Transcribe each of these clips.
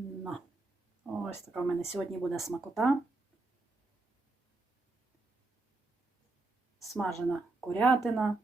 На. Ось така в мене сьогодні буде смакота. Смажена курятина.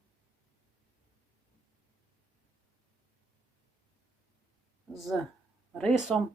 З рисом.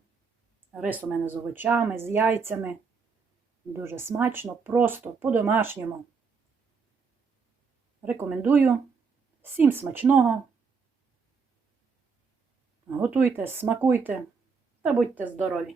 Рис у мене з овочами, з яйцями. Дуже смачно, просто, по-домашньому. Рекомендую. Всім смачного. Готуйте, смакуйте та будьте здорові!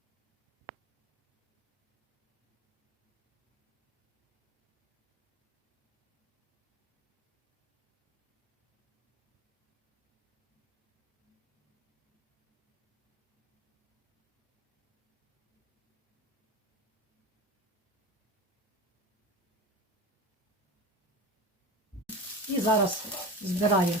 І зараз збираю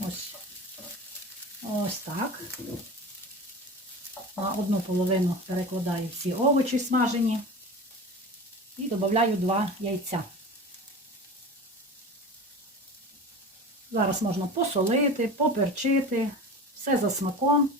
ось, ось так. На одну половину перекладаю всі овочі смажені і додаю два яйця. Зараз можна посолити, поперчити, все за смаком.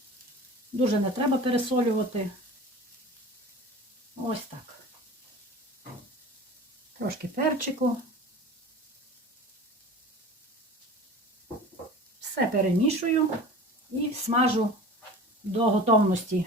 Дуже не треба пересолювати. Ось так. Трошки перчику. Все перемішую і смажу до готовності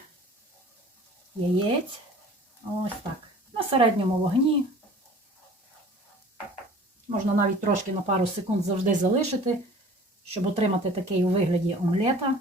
яєць. Ось так. На середньому вогні. Можна навіть трошки на пару секунд завжди залишити, щоб отримати такий у вигляді омлета.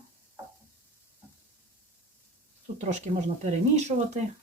Тут трошки можна перемішувати,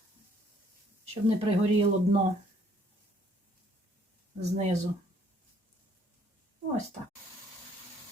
щоб не пригоріло дно знизу. Ось так.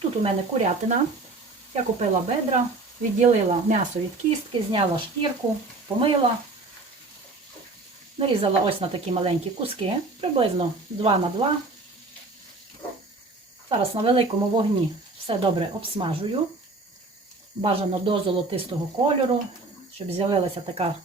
Тут у мене курятина. Я купила бедра, відділила м'ясо від кістки, зняла шкірку, помила. Нарізала ось на такі маленькі куски, приблизно 2 на 2. Зараз на великому вогні все добре обсмажую. Бажано до золотистого кольору, щоб з'явилася така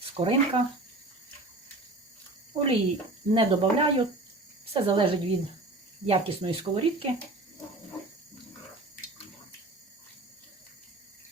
скоринка. Олії не додаю, все залежить від якісної сковорідки.